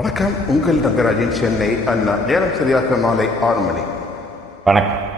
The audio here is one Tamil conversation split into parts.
வணக்கம். உங்கள் தங்கராஜின் சென்னை அண்ணா. நேரம் சரியாக மாலை ஆறு மணி. வணக்கம்.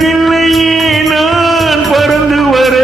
சிறகில்லையே நான் பறந்து வர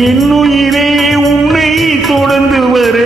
என் உயிரே உன்னை தொடர்ந்து வர.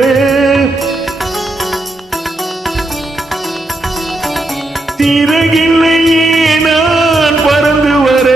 திறகில்லையே நான் பறந்து வர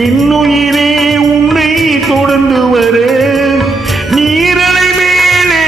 என் உயிரே உன்னை தொடர்ந்து வர. நீரலை மேலே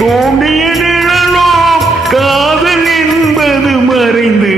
தோன்றிய நிழலோ காதல் என்பது மறைந்து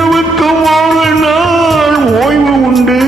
நிலவுக்கும் ஒரு நாள் ஓய்வு உண்டு.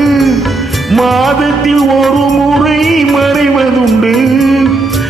மாதத்தில் ஒரு முறை மறைவதுண்டு.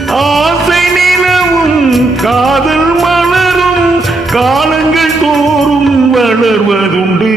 ஆசை நிலவும் காதல் மலரும் காலங்கள் தோறும் வளர்வதுண்டு.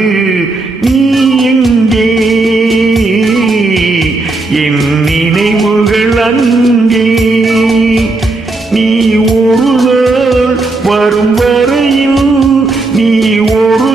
நீ எங்கே? என் நினைவுகள் அங்கே. நீ ஒரு நாள் வரும் வரையில் நீ ஒரு